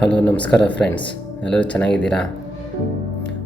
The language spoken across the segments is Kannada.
ಹಲೋ ನಮಸ್ಕಾರ ಫ್ರೆಂಡ್ಸ್ ಎಲ್ಲರೂ ಚೆನ್ನಾಗಿದ್ದೀರಾ?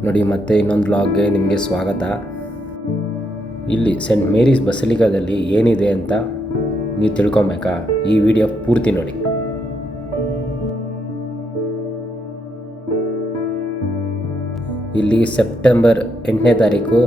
ನೋಡಿ, ಮತ್ತೆ ಇನ್ನೊಂದು ಬ್ಲಾಗ್ಗೆ ನಿಮಗೆ ಸ್ವಾಗತ. ಇಲ್ಲಿ ಸೆಂಟ್ ಮೇರೀಸ್ ಬಸಲಿಗಾದಲ್ಲಿ ಏನಿದೆ ಅಂತ ನೀವು ತಿಳ್ಕೊಬೇಕಾ? ಈ ವಿಡಿಯೋ ಪೂರ್ತಿ ನೋಡಿ. ಇಲ್ಲಿ ಸೆಪ್ಟೆಂಬರ್ ಎಂಟನೇ ತಾರೀಕು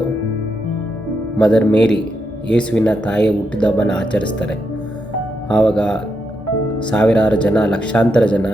ಮದರ್ ಮೇರಿ ಯೇಸುವಿನ ತಾಯಿಯ ಹುಟ್ಟಿದ ಹಬ್ಬನ ಆಚರಿಸ್ತಾರೆ. ಆವಾಗ ಸಾವಿರಾರು ಜನ, ಲಕ್ಷಾಂತರ ಜನ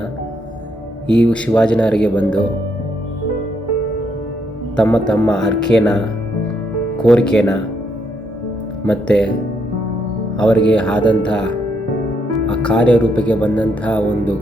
ಈ ಶಿವಾಜಿನಗರಿಗೆ ಬಂದು ತಮ್ಮ ತಮ್ಮ ಅರ್ಕೆನ, ಕೋರಿಕೆನ ಮತ್ತು ಅವರಿಗೆ ಆದಂಥ ಆ ಕಾರ್ಯರೂಪಕ್ಕೆ ಬಂದಂತಹ ಒಂದು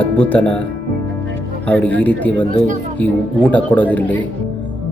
ಅದ್ಭುತನ ಅವ್ರಿಗೆ ಈ ರೀತಿ ಬಂದು ಈ ಊಟ ಕೊಡೋದಿರಲಿ,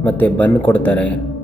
ಮತ್ತು ಬನ್ ಕೊಡ್ತಾರೆ.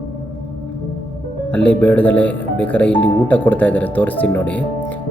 ಅಲ್ಲೇ ಬೇಡದಲ್ಲೇ ಬೇಕಾದ್ರೆ ಇಲ್ಲಿ ಊಟ ಕೊಡ್ತಾ ಇದ್ದಾರೆ. ತೋರಿಸ್ತೀನಿ ನೋಡಿ.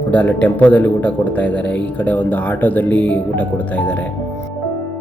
ನೋಡಿ, ಅಲ್ಲಿ ಟೆಂಪೋದಲ್ಲಿ ಊಟ ಕೊಡ್ತಾ ಇದ್ದಾರೆ. ಈ ಕಡೆ ಒಂದು ಆಟೋದಲ್ಲಿ ಊಟ ಕೊಡ್ತಾ ಇದ್ದಾರೆ.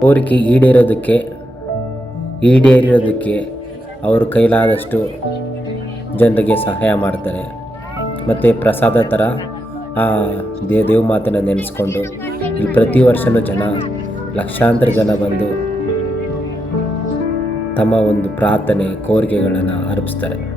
ಕೋರಿಕೆ ಈಡೇರೋದಕ್ಕೆ, ಈಡೇರಿರೋದಕ್ಕೆ ಅವರು ಕೈಲಾದಷ್ಟು ಜನರಿಗೆ ಸಹಾಯ ಮಾಡ್ತಾರೆ. ಮತ್ತು ಪ್ರಸಾದ ಥರ, ಆ, ದೇ, ದೇವ ಮಾತನ್ನು ನೆನೆಸ್ಕೊಂಡು ಇಲ್ಲಿ ಪ್ರತಿ ವರ್ಷವೂ ಜನ, ಲಕ್ಷಾಂತರ ಜನ ಬಂದು ತಮ್ಮ ಒಂದು ಪ್ರಾರ್ಥನೆ, ಕೋರಿಕೆಗಳನ್ನು ಅರ್ಪಿಸ್ತಾರೆ.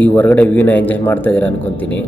ಈ ಹೊರಗಡೆ ವ್ಯೂನ ಎಂಜಾಯ್ ಮಾಡ್ತಾ ಇದ್ದೀರಾ ಅನ್ಕೊಂತೀನಿ.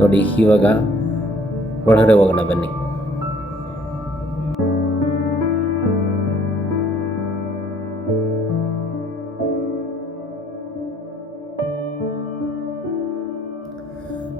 ನೋಡಿ, ಇವಾಗ ಒಳಗಡೆ ಹೋಗೋಣ ಬನ್ನಿ.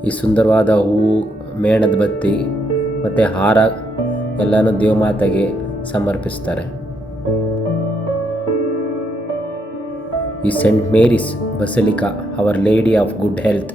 ಈ ಸುಂದರವಾದ ಹೂವು ಮೇಣದ ಬತ್ತಿ ಮತ್ತು ಹಾರ ಎಲ್ಲನೂ ದೇವಮಾತೆಗೆ ಸಮರ್ಪಿಸ್ತಾರೆ. ಈ Saint Mary's Basilica Our Lady of Good Health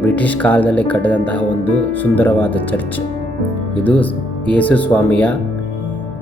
British ಕಾಲದಲ್ಲಿ ಕಟ್ಟಿದಂತಹ ಒಂದು ಸುಂದರವಾದ ಚರ್ಚ್. ಇದು ಯೇಸು ಸ್ವಾಮಿಯ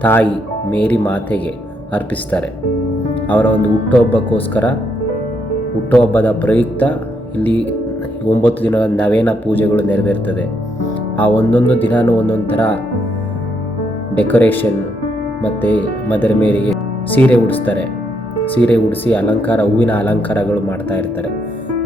ತಾಯಿ ಮೇರಿ ಮಾತೆಗೆ ಅರ್ಪಿಸ್ತಾರೆ. ಅವರ ಒಂದು ಹುಟ್ಟುಹಬ್ಬಕ್ಕೋಸ್ಕರ, ಹುಟ್ಟುಹಬ್ಬದ ಪ್ರಯುಕ್ತ ಇಲ್ಲಿ ಒಂಬತ್ತು ದಿನ ನವೇನ ಪೂಜೆಗಳು ನೆರವೇರ್ತದೆ. ಆ ಒಂದೊಂದು ದಿನವೂ ಒಂದೊಂದು ಥರ ಡೆಕೋರೇಷನ್ ಮತ್ತು ಮದರ್ ಮೇರಿಗೆ ಸೀರೆ ಉಡಿಸ್ತಾರೆ. ಸೀರೆ ಉಡಿಸಿ ಅಲಂಕಾರ, ಹೂವಿನ ಅಲಂಕಾರಗಳು ಮಾಡ್ತಾ ಇರ್ತಾರೆ.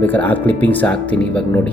ಬೇಕಾದ್ರೆ ಆ ಕ್ಲಿಪ್ಪಿಂಗ್ಸ್ ಹಾಕ್ತೀನಿ ಇವಾಗ ನೋಡಿ.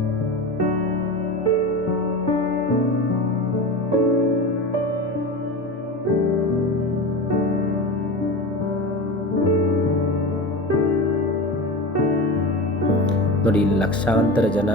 ಇಲ್ಲಿ ಲಕ್ಷಾಂತರ ಜನ,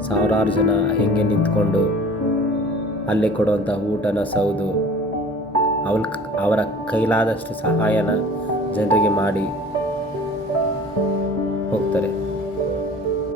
ಸಾವಿರಾರು ಜನ ಹೆಂಗೆ ನಿಂತ್ಕೊಂಡು ಅಲ್ಲೇ ಕೊಡುವಂಥ ಊಟನ ಸೌದು ಅವಳ ಅವರ ಕೈಲಾದಷ್ಟು ಸಹಾಯನ ಜನರಿಗೆ ಮಾಡಿ ಹೋಗ್ತಾರೆ.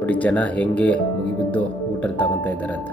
ನೋಡಿ, ಜನ ಹೆಂಗೆ ಮುಗಿಬಿದ್ದು ಊಟ ತಗೊತಾ ಇದ್ದಾರೆ ಅಂತ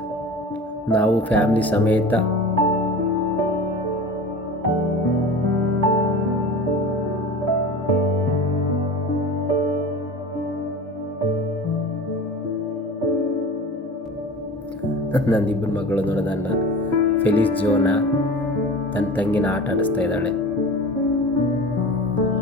ನಾವು ಫ್ಯಾಮಿಲಿ ಸಮೇತ ನನ್ನ ಇಬ್ಬರು ಮಗಳು ನೋಡೋದನ್ನ ಫೆಲಿಸ್ ಜೋನ, ತನ್ನ ತಂಗಿನ ಆಟ ಆಡಿಸ್ತಾ ಇದ್ದಾಳೆ.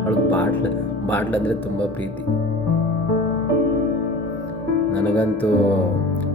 ಅವಳಿಗೆ ಬಾಟ್ಲು ಬಾಟ್ಲು ಅಂದರೆ ತುಂಬ ಪ್ರೀತಿ. ನನಗಂತೂ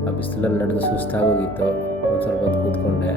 ಆ ಬಿಸಿಲಲ್ಲಿ ನಡೆದು ಸುಸ್ತಾಗೋಗಿತ್ತು. ಒಂದು ಸ್ವಲ್ಪ ಹೊತ್ತು ಕೂತ್ಕೊಂಡೆ.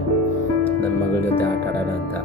ನನ್ನ ಮಗಳ ಜೊತೆ ಆಟ ಆಡೋಣ ಅಂತ.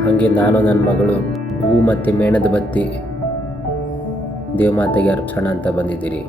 ಹಾಗೆ ನಾನು, ನನ್ನ ಮಗಳು, ಹೂ ಮತ್ತು ಮೇಣದ ಬತ್ತಿ. ದೇವಮಾತೆಗೆ ಅರ್ಪಣ ಅಂತ ಬಂದಿದ್ದೀರಿ.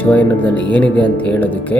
ಶಿವಯನದಲ್ಲಿ ಏನಿದೆ ಅಂತ ಹೇಳೋದಕ್ಕೆ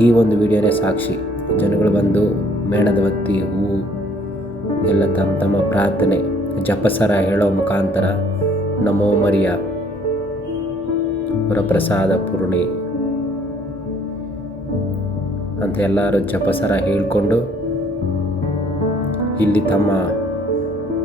ಈ ಒಂದು ವಿಡಿಯೋನೇ ಸಾಕ್ಷಿ. ಜನಗಳು ಬಂದು ಮೇಣದ ಬತ್ತಿ ಹೂ, ಎಲ್ಲ ತಮ್ಮ ತಮ್ಮ ಪ್ರಾರ್ಥನೆ, ಜಪಸರ ಹೇಳೋ ಮುಖಾಂತರ ನಮೋ ಮರಿಯ, ವರಪ್ರಸಾದ ಪೂರ್ಣಿ. ಅಂತ ಎಲ್ಲರೂ ಜಪಸರ ಹೇಳಿಕೊಂಡು ಇಲ್ಲಿ ತಮ್ಮ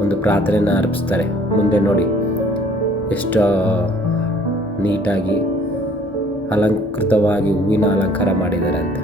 ಒಂದು ಪ್ರಾರ್ಥನೆಯನ್ನು ಅರ್ಪಿಸ್ತಾರೆ. ಮುಂದೆ ನೋಡಿ, ಎಷ್ಟು ನೀಟಾಗಿ ಅಲಂಕೃತವಾಗಿ ಹೂವಿನ ಅಲಂಕಾರ ಮಾಡಿದ್ದಾರೆ ಅಂತ.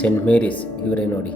ಸೆಂಟ್ ಮೇರೀಸ್ ಇವರೇ ನೋಡಿ.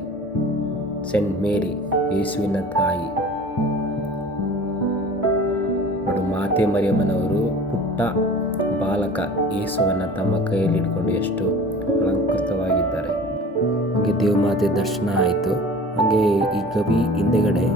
ಸೆಂಟ್ ಮೇರಿ ಯೇಸುವಿನ ತಾಯಿ. ಮಾತೆ ಮರಿಯಮ್ಮನವರು ಪುಟ್ಟ ಬಾಲಕ ಯೇಸುವನ್ನು ತಮ್ಮ ಕೈಯಲ್ಲಿ ಹಿಡ್ಕೊಂಡು ಎಷ್ಟು ಅಲಂಕೃತವಾಗಿದ್ದಾರೆ. ಹಾಗೆ ದೇವಮಾತೆ ದರ್ಶನ ಆಯಿತು. ಹಾಗೆ ಈ ಕವಿ ಹಿಂದೆಗಡೆ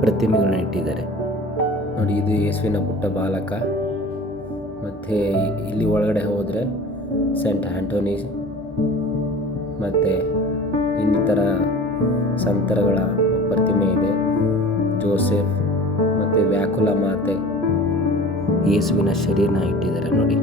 ಪ್ರತಿಮೆಗಳನ್ನ ಇಟ್ಟಿದ್ದಾರೆ. ನೋಡಿ, ಇದು ಯೇಸುವಿನ ಪುಟ್ಟ ಬಾಲಕ. ಮತ್ತು ಇಲ್ಲಿ ಒಳಗಡೆ ಹೋದರೆ ಸೆಂಟ್ ಆಂಟೋನಿ ಮತ್ತು ಇನ್ನಿತರ ಸಂತರಗಳ ಪ್ರತಿಮೆ ಇದೆ. ಜೋಸೆಫ್ ಮತ್ತು ವ್ಯಾಕುಲ ಮಾತೆ ಯೇಸುವಿನ ಶರೀರನ ಇಟ್ಟಿದ್ದಾರೆ. ನೋಡಿ,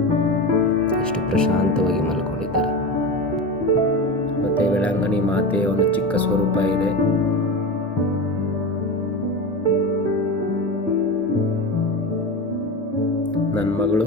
ಎಷ್ಟು ಪ್ರಶಾಂತವಾಗಿ ಮಲ್ಕೊಂಡಿದ್ದಾರೆ. ಮತ್ತು ವೇಳಾಂಗಣಿ ಮಾತೆಯ ಒಂದು ಚಿಕ್ಕ ಸ್ವರೂಪ ಇದೆ. ನನ್ನ ಮಗಳು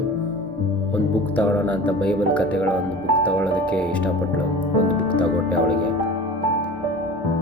ಒಂದು ಬುಕ್ ತಗೊಳ್ಳೋಣ ಅಂತ ಬೈಬಲ್ ಕಥೆಗಳ ಒಂದು ಬುಕ್ ತಗೊಳ್ಳೋದಕ್ಕೆ ಇಷ್ಟಪಟ್ಟಳು ಒಂದು ಬುಕ್ ತಗೊಟ್ಟೆ ಅವಳಿಗೆ.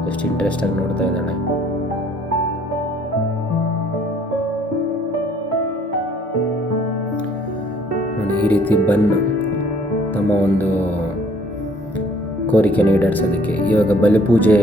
ಎಷ್ಟು ಇಂಟ್ರೆಸ್ಟಾಗಿ ನೋಡ್ತಾ ಇದ್ದಾಳೆ. ನೋಡಿ ಈ ರೀತಿ ಬನ್ ತಮ್ಮ ಒಂದು ಕೋರಿಕೆಯನ್ನು ಈಡೇರಿಸೋದಕ್ಕೆ ಇವಾಗ ಬಲಿಪೂಜೆ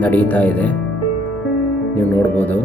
ನಡೀತಾ ಇದೆ. ನೀವು ನೋಡ್ಬೋದು.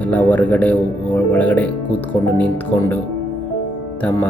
ಎಲ್ಲ ಹೊರಗಡೆ ಒಳಗಡೆ ಕೂತ್ಕೊಂಡು ನಿಂತ್ಕೊಂಡು ತಮ್ಮ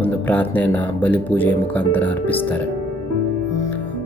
ಒಂದು ಪ್ರಾರ್ಥನೆಯನ್ನು ಬಲಿಪೂಜೆಯ ಮುಖಾಂತರ ಅರ್ಪಿಸ್ತಾರೆ.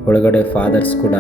ಒಳಗಡೆ ಫಾದರ್ಸ್ ಕೂಡ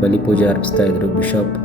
ಬಲಿಪೂಜೆ ಅರ್ಪಿಸ್ತಾ ಇದ್ರು. ಬಿಷಪ್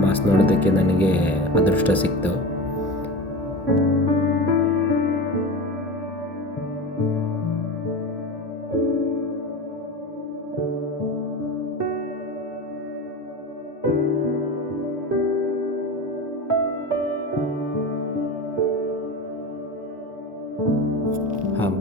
ಮಾಸ್ ನೋಡೋದಕ್ಕೆ ನನಗೆ ಅದೃಷ್ಟ ಸಿಕ್ತು.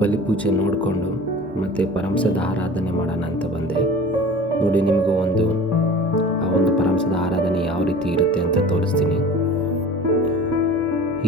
ಬಲಿಪೂಜೆ ನೋಡಿಕೊಂಡು ಮತ್ತು ಪರಮಸದ ಆರಾಧನೆ ಮಾಡೋಣ ಅಂತ ಬಂದೆ. ನೋಡಿ, ನಿಮಗೂ ಒಂದು, ಆ ಒಂದು ಪರಮಸದ ಆರಾಧನೆ ಯಾವ ರೀತಿ ಇರುತ್ತೆ ಅಂತ ತೋರಿಸ್ತೀನಿ.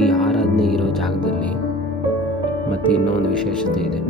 ಈ ಆರಾಧನೆ ಇರೋ ಜಾಗದಲ್ಲಿ ಮತ್ತು ಇನ್ನೊಂದು ವಿಶೇಷತೆ ಇದೆ.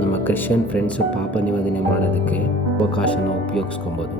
ನಮ್ಮ ಕ್ರಿಶ್ಚಿಯನ್ ಫ್ರೆಂಡ್ಸು ಪಾಪ ನಿವಾದನೆ ಮಾಡೋದಕ್ಕೆ ಅವಕಾಶನ ಉಪಯೋಗಿಸ್ಕೊಬೋದು.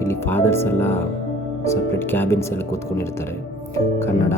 ಇಲ್ಲಿ ಫಾದರ್ಸ್ ಎಲ್ಲ ಸಪ್ರೇಟ್ ಕ್ಯಾಬಿನ್ಸ್ ಎಲ್ಲ ಕೂತ್ಕೊಂಡಿರ್ತಾರೆ. ಕನ್ನಡ,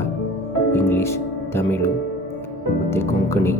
ಇಂಗ್ಲೀಷ್, ತಮಿಳು, ಮತ್ತು ಕೊಂಕಣಿ.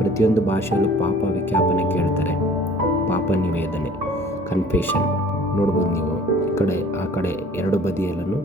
ಪ್ರತಿಯೊಂದು ಭಾಷೆಯಲ್ಲೂ ಪಾಪ ವಿಜ್ಞಾಪನೆ ಕೇಳ್ತಾರೆ. ಪಾಪ ನಿವೇದನೆ ಕನ್ಫೆಷನ್ ನೋಡ್ಬೋದು ನೀವು, ಈ ಕಡೆ, ಆ ಕಡೆ ಎರಡು ಬದಿಯಲ್ಲೂ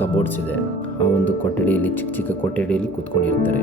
ಕಬೋರ್ಡ್ಸ್ ಇದೆ. ಆ ಒಂದು ಕೊಠಡಿಯಲ್ಲಿ ಚಿಕ್ಕ ಚಿಕ್ಕ ಕೊಠಡಿಯಲ್ಲಿ ಕೂತ್ಕೊಂಡಿರ್ತಾರೆ.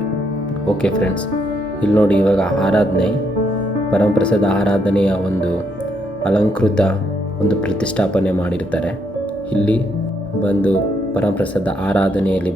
ಓಕೆ ಫ್ರೆಂಡ್ಸ್, ಇಲ್ಲಿ ನೋಡಿ ಇವಾಗ ಆರಾಧನೆ, ಪರಮಪ್ರಸಾದ ಆರಾಧನೆಯ ಒಂದು ಅಲಂಕೃತ ಒಂದು ಪ್ರತಿಷ್ಠಾಪನೆ ಮಾಡಿರ್ತಾರೆ. ಇಲ್ಲಿ ಬಂದು ಪರಮಪ್ರಸಾದ ಆರಾಧನೆಯಲ್ಲಿ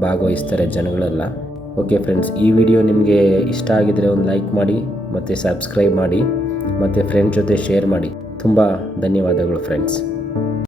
ಭಾಗವಹಿಸ್ತಾರೆ ಜನಗಳೆಲ್ಲ. ಓಕೆ ಫ್ರೆಂಡ್ಸ್ ಈ ವಿಡಿಯೋ ನಿಮಗೆ ಇಷ್ಟ ಆಗಿದರೆ ಒಂದು ಲೈಕ್ ಮಾಡಿ, ಮತ್ತು ಸಬ್ಸ್ಕ್ರೈಬ್ ಮಾಡಿ, ಮತ್ತು ಫ್ರೆಂಡ್ಸ್ ಜೊತೆ ಶೇರ್ ಮಾಡಿ. ತುಂಬ ಧನ್ಯವಾದಗಳು ಫ್ರೆಂಡ್ಸ್